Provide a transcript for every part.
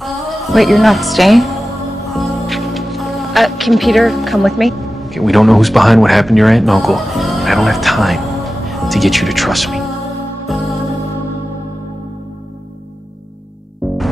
Wait, you're not staying? Uh, can Peter come with me? Okay, we don't know who's behind what happened to your aunt and uncle. I don't have time to get you to trust me.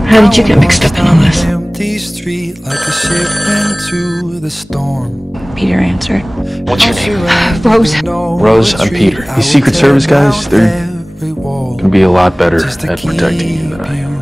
How did you get mixed up in all this? Empty street like a ship into the storm. Peter answered. What's your name? Rose. Rose, I'm Peter. These Secret Service guys, they're gonna be a lot better at protecting you than I am.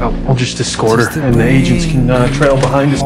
I'll, I'll just escort her, and the agents can uh, trail behind us.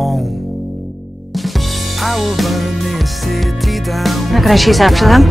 Not gonna chase after them?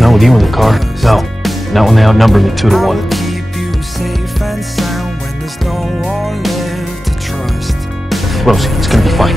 Not with you in the car. No. Not when they outnumber me two to one. Keep you safe and sound when there's no one left to trust. Rosie, it's gonna be fine.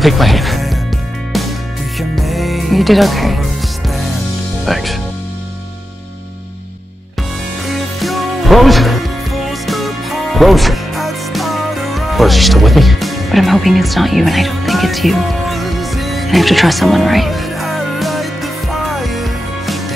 Take my hand. We can make You did okay. Thanks. If you're Rose! Rose! I'd start a riot. Rose, you still with me? But I'm hoping it's not you, and I don't think it's you. I have to trust someone right. I'd light the fire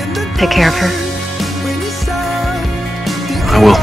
in the Take care of her. when you sigh. I will.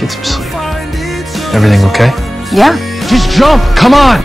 Get some sleep. Find it so Everything okay? Yeah. Just jump! Come on!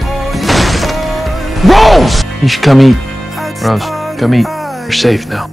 Rose! You should come eat. Rose, come eat. You're safe now.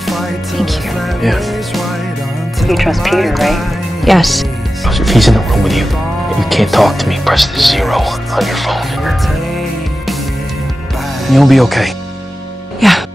Thank you. Yeah. waves white until You trust Peter, right? Yes. Rose, if he's in the room with you you can't talk to me, press the zero on your phone. take it back. You'll be okay. Yeah.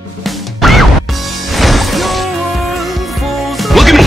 Look at me!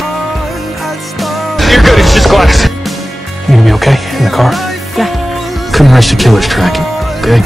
You're good, it's just glass. You gonna be okay in the car? Yeah. Couldn't rush the killer's tracking, okay?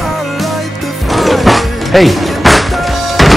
Hey!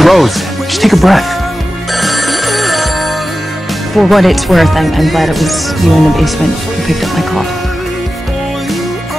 Rose, just take a breath. For what it's worth, I'm, I'm glad it was you in the basement who picked up my call.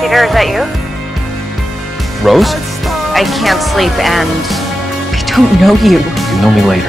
Peter, is that you? Rose? I can't sleep and I don't know you. You know me later.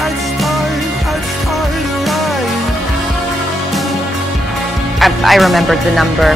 I'd I'd start a riot. I, I remembered the number.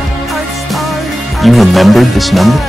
You remembered this number?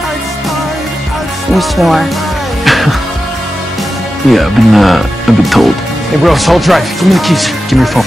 I'd start, I'd start. You swore. Yeah, I've been, uh, I've been told. Hey, Rose, hold drive. Give me the keys. Give me your phone.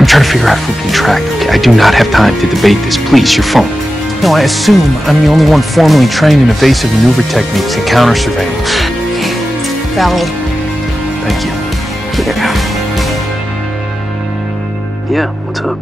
I'm trying to figure out if we can track. Okay, I do not have time to debate this. Please, your phone. No, I assume I'm the only one formally trained in evasive maneuver techniques and counter surveillance. Valid. Thank you. Peter. Yeah, what's up?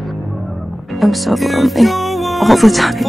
I'm so lonely. All the time.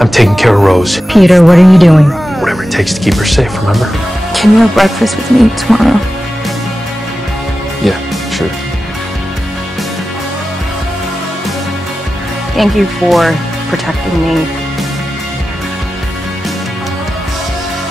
I'm taking care of Rose. Peter, what are you doing? Whatever it takes to keep her safe, remember? Can you have breakfast with me tomorrow? Yeah, sure. Thank you for protecting me.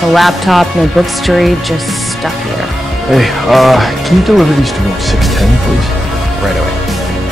The laptop, no book story, just stuck here. Hey, uh, can you deliver these to room 610, please? Right away.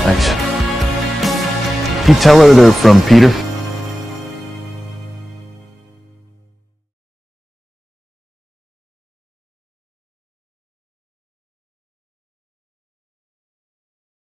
Thanks. You tell her they're from Peter?